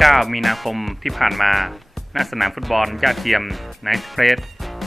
9 มีนาคมที่ผ่านมา ณ สนามฟุตบอลย่าเทียมไนท์เพรส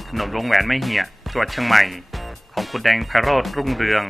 ถนนวงแหวนไม่เหี่ยจังหวัดเชียงใหม่ ของคุณแดงไพโรธรุ่งเรือง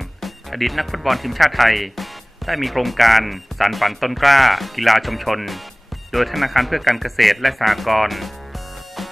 อดีตนักฟุตบอลทีมชาติไทย ได้มีโครงการสารฝันต้นกล้า กีฬาชุมชน โดยธนาคารเพื่อการเกษตรและสหกรณ์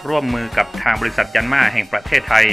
ร่วมมือกับทางบริษัทยันมาแห่งประเทศไทย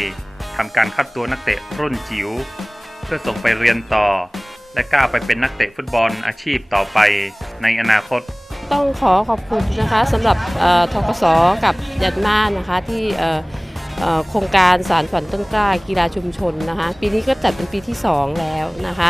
ทำการคัดตัวนักเตะรุ่นจิ๋วเพื่อส่งไปเรียนต่อ และก้าวไปเป็นนักเตะฟุตบอลอาชีพต่อไปในอนาคต ต้องขอขอบคุณนะคะสำหรับทกสกับยันมานะคะที่โครงการสารฝันต้นกล้ากีฬาชุมชนนะคะ ปีนี้ก็จัดเป็นปีที่ 2 แล้วนะคะ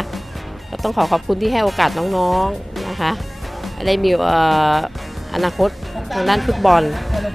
ก็ต้องขอขอบคุณที่ให้โอกาสน้องๆนะคะได้มีอนาคตทางด้านฟุตบอล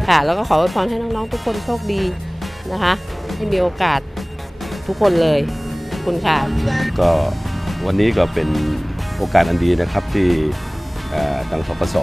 ค่ะ แล้วก็ขออวยพรให้น้องๆทุกคนโชคดีนะคะให้มีโอกาสทุกคนเลยขอบคุณค่ะก็วันนี้ก็เป็นโอกาสอันดีนะครับที่ ทางทกส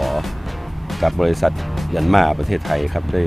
กับบริษัทยันมาประเทศไทยครับได้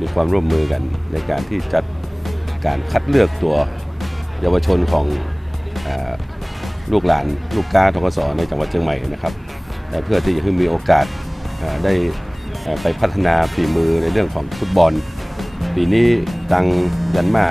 มีความร่วมมือกันในการที่จัดการคัดเลือกตัวเยาวชนของอลูกหลานลูกก้าทกสในจังหวัดเชียงใหม่นะครับ เพื่อที่จะให้มีโอกาสได้ไปพัฒนาฝีมือในเรื่องของฟุตบอล ปีนี้ทางยันมา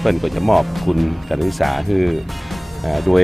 เพิ่นก็จะมอบทุนการศึกษาคือโดย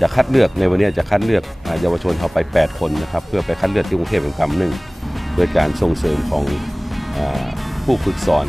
จะคัดเลือกในวันนี้จะคัดเลือกเยาวชนเขาไป 8 คนนะครับเพื่อไปคัดเลือกที่กรุงเทพเป็นคำหนึ่งโดยการส่งเสริมของอผู้ฝึกสอน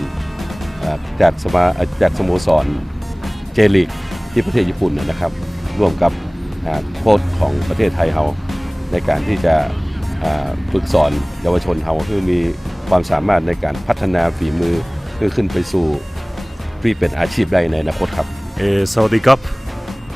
อจากสมาจากสโมสรเจลิกที่ประเทศญี่ปุ่นนะครับร่วมกับโค้ชของประเทศไทยเราในการที่จะฝึกสอนเยาวชนเราเพื่อมีความสามารถในการพัฒนาฝีมือเพื่อขึ้นไปสู่ที่เป็นอาชีพได้ในอนาคตครับ Uh, Saudi Cup.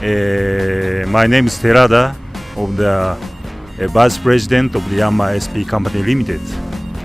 Uh, my name is Terada of the uh, Vice President of the Yama SP Company Limited.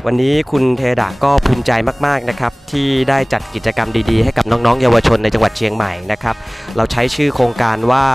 วันนี้คุณเทดะก็ภูมิใจมากๆนะครับที่ได้จัดกิจกรรมดีๆ ให้กับน้องๆ เยาวชนในจังหวัดเชียงใหม่นะครับเราใช้ชื่อโครงการว่า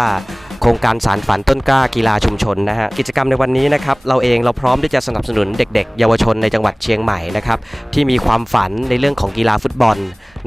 โครงการสารฝันต้นกล้ากีฬาชุมชนนะฮะกิจกรรมในวันนี้นะครับเราเองเราพร้อมที่จะสนับสนุนเด็ก ๆ เยาวชนในจังหวัดเชียงใหม่นะครับที่มีความฝันในเรื่องของกีฬาฟุตบอล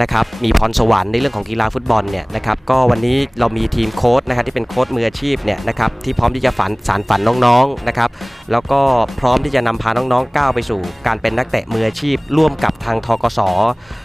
นะครับมีพรสวรรค์ในเรื่องของกีฬาฟุตบอลเนี่ยนะครับก็วันนี้เรามีทีมโค้ชนะครับที่เป็นโค้ชมืออาชีพเนี่ยนะครับที่พร้อมที่จะฝันสารฝันน้องๆนะครับแล้วก็พร้อมที่จะนำพาน้องๆก้าวไปสู่ การเป็นนักเตะมืออาชีพ ร่วมกับทางทกส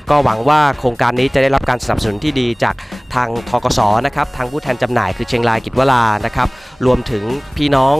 ก็หวังว่าโครงการนี้จะได้รับการสนับสนุนที่ดีจากทางทกสนะครับทางผู้แทนจำหน่ายคือเชียงรายกิจวรานะครับรวมถึงพี่น้อง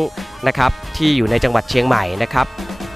นะครับที่อยู่ในจังหวัดเชียงใหม่นะครับ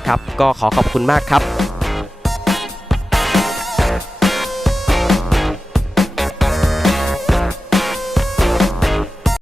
ครับก็ขอขอบคุณมากครับ